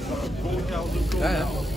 Yeah, yeah.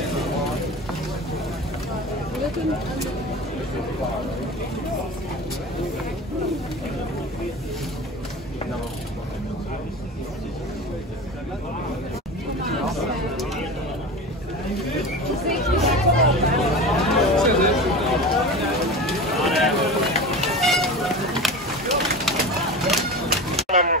年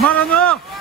まだな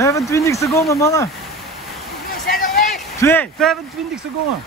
25 seconden, mannen. We zijn er weg. 2, 25 seconden.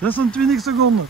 Zesentwintig seconden.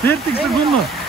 Veertig seconden.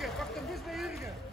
Юрген, как-то быстро, Юрген!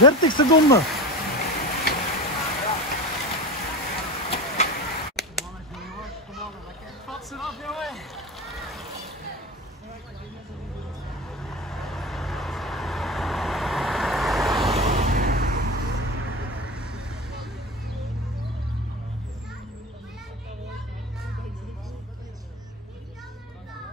30 seconden.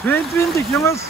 Tweeëntwintig, jongens.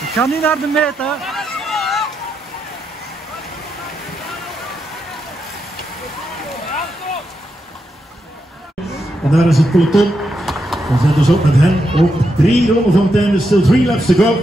Ik ga niet naar de meet, En daar is het peloton. We zijn dus ook met hen op drie ronden van het einde. Still three laps to go.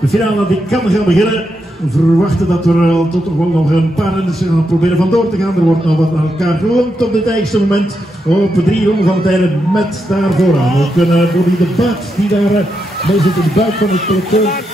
De finale die kan gaan beginnen. verwachten dat er al tot wel nog een paar renners gaan proberen vandoor te gaan. Er wordt nog wat aan elkaar geloond op dit eigenste moment. Op drie ronden van einde met daar vooraan. Ook een uh, Bobby de Baat die daar uh, mee zit in de buik van het peloton. Met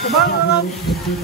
een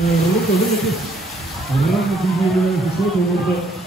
uh,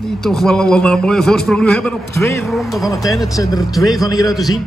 Die toch wel al een mooie voorsprong nu hebben op twee ronden van het einde. Het zijn er twee van hieruit te zien.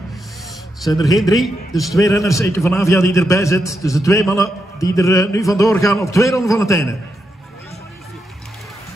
Het zijn er geen drie, dus twee renners, eentje van Avia die erbij zit. Dus de twee mannen die er uh, nu vandoor gaan op twee ronden van het einde.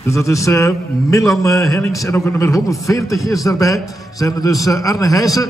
Dus dat is uh, Milan uh, Hennings en ook een nummer 140 is daarbij. Zijn er dus Arne Heijsen.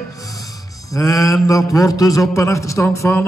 En dat wordt dus op een achterstand van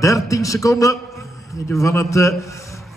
13 seconden. Van het...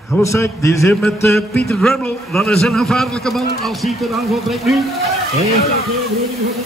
Sijk, die is hier met Pieter Dremmel. Dat is een gevaarlijke man als hij ten aanval trekt nu. Hij heeft ook heel van het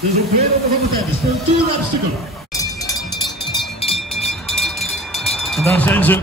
seizoen. Twee ronden van het einde. Speelt toe stukken. En daar zijn ze.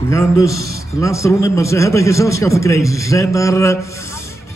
We gaan dus de laatste ronde maar ze hebben gezelschap gekregen. Ze zijn daar uh,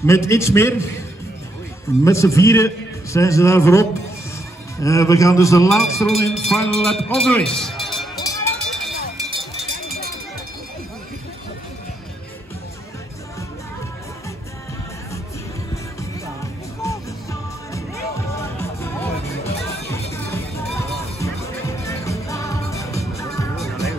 met iets meer. Met z'n vieren zijn ze daar voorop. Uh, we gaan dus de laatste ronde in. Final lap of.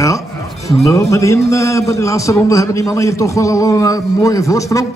Ja, nou, meteen uh, bij de laatste ronde hebben die mannen hier toch wel al een uh, mooie voorsprong.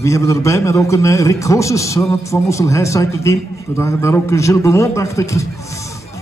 Wie hebben we erbij? Met ook een uh, Rick Goossens van het Van Mossel High Cycle Team. We dachten daar ook Gilles Beaumont, dacht ik.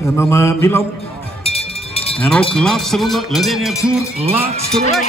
En dan Milan. En ook laatste ronde, Le Dernier Tour, laatste ronde.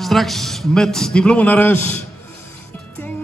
Straks met die bloemen naar huis.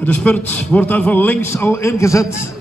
De spurt wordt daar van links al ingezet.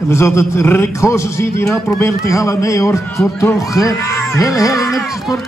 En is dat het Rick Goossens die hier aan proberen te halen. Nee hoor, het wordt toch heel, heel nip sport.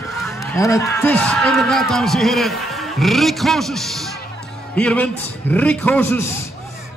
En het is inderdaad, dames en heren, Rick Goossens. Hier wint Rick Goossens.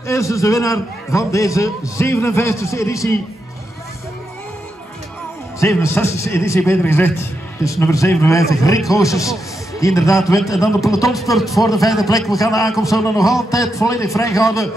Is dus de winnaar van deze 57e editie. 67e editie, beter gezegd. Het is nummer 57, Rick Goossens. Die inderdaad wint. En dan de pelotonspurt voor de vijfde plek. We gaan de aankomstzone nog altijd volledig vrijgehouden.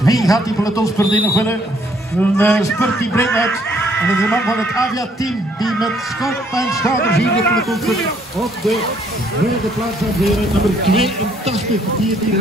Wie gaat die pelotonspurt nog winnen? Een uh, spurt die breekt uit. En dat is de man van het Avia-team die met schop en schouders hier pelotonspurt op de tweede plaats heeft. Nummer 82 die het hier